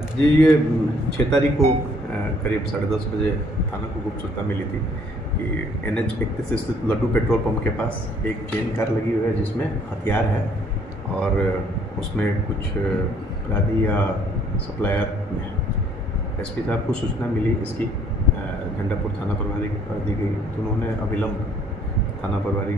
जी, ये छः तारीख को करीब साढ़े दस बजे थाना को गुप्त सूचना मिली थी कि एन एच इकतीस स्थित लड्डू पेट्रोल पंप के पास एक चेन कार लगी हुई है जिसमें हथियार है और उसमें कुछ अपराधी या सप्लायर एसपी साहब को सूचना मिली इसकी झंडापुर थाना प्रभारी दी गई। तो उन्होंने अविलंब थाना प्रभारी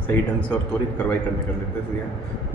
सही ढंग से और त्वरित कार्रवाई करने का निर्देश दिया।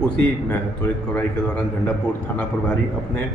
उसी त्वरित कार्रवाई के दौरान झंडापुर थाना प्रभारी अपने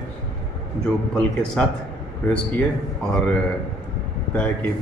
जो बल के साथ प्रवेश किए और बताया कि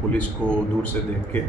पुलिस को दूर से देख के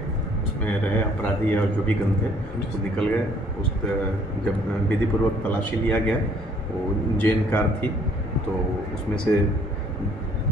उसमें रहे अपराधी और जो भी गन थे, वो निकल गए। उस, जब विधिपूर्वक तलाशी लिया गया, वो जेन कार थी तो उसमें से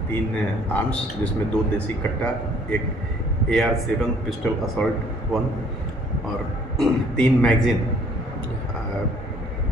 तीन आर्म्स, जिसमें दो देसी कट्टा, एक A R seven pistol assault one और तीन मैगजीन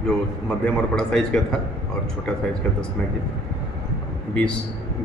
जो मध्यम और बड़ा साइज़ का था और छोटा साइज़ का दस मैगजीन। बीस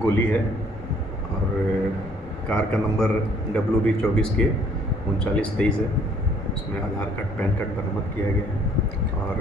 गोली है और कार का नंबर डब्ल्यू बी चौबीस के उनचालीस तेईस है। उसमें आधार कार्ड पैन कार्ड बरामद किया गया है और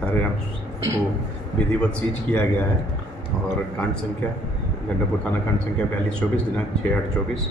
सारे आर्म्स को विधिवत सीज किया गया है। और कांड संख्या झंडापुर थाना कांड संख्या बयालीस चौबीस दिनांक छः आठ चौबीस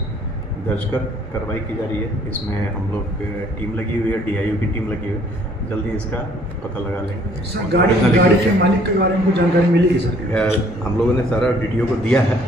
दर्ज कर कार्रवाई की जा रही है। इसमें हम लोग टीम लगी हुई है डीआईयू की टीम लगी हुई है। जल्दी इसका पता लगा लेंगे सर गाड़ी गाड़ी के मालिक के बारे में कुछ जानकारी मिली है सर? हम लोगों ने सारा डी को दिया है।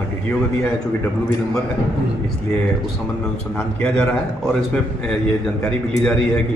हाँ डी को दिया है चूँकि डब्ल्यू बी नंबर है इसलिए उस संबंध में अनुसंधान किया जा रहा है और इसमें ये जानकारी भी ली जा रही है कि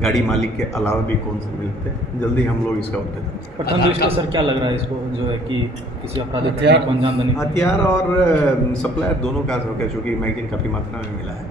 गाड़ी मालिक के अलावा भी कौन से मिलते हैं। जल्दी हम लोग इसका उत्तर प्रथम दृष्टि सर क्या लग रहा है इसको जो है कि किसी अपराध हथियार को अंजाम देने हथियार और सप्लायर दोनों का चूँकि मैगजीन काफ़ी मात्रा में मिला है।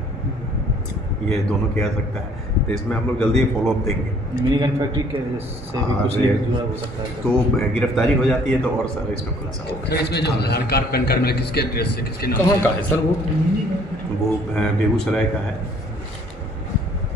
ये दोनों किया जा सकता है। तो इसमें हम लोग जल्दी फॉलोअप देंगे। मिनी गन फैक्ट्री के से भी कुछ जुड़ा हो सकता है। तो गिरफ्तारी हो जाती है तो और सारा इसमें खुलासा होगा। इसमें जो आधार कार्ड पैन कार्ड मिला किसके एड्रेस से किसके नाम कहाँ का है सर वो? वो बेगूसराय का है।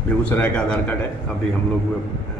बेगूसराय का आधार कार्ड है। अभी हम लोग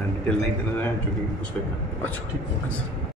डिटेल नहीं देना रहे हैं चूँकि उस पर अच्छा ठीक है सर।